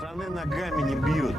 Пацаны ногами не бьют.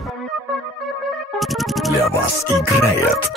Для вас играет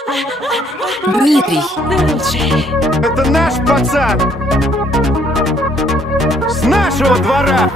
Дмитрий. Это наш пацан! С нашего двора!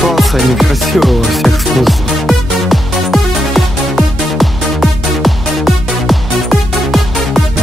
Ситуация некрасивая во всех смыслах.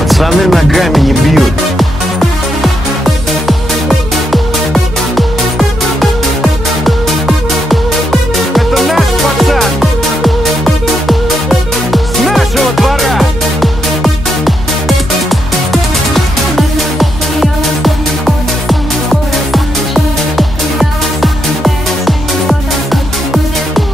Пацаны ногами не бьют.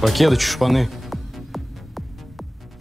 Пакеты, чушпаны.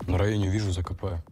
На районе вижу, закопаю.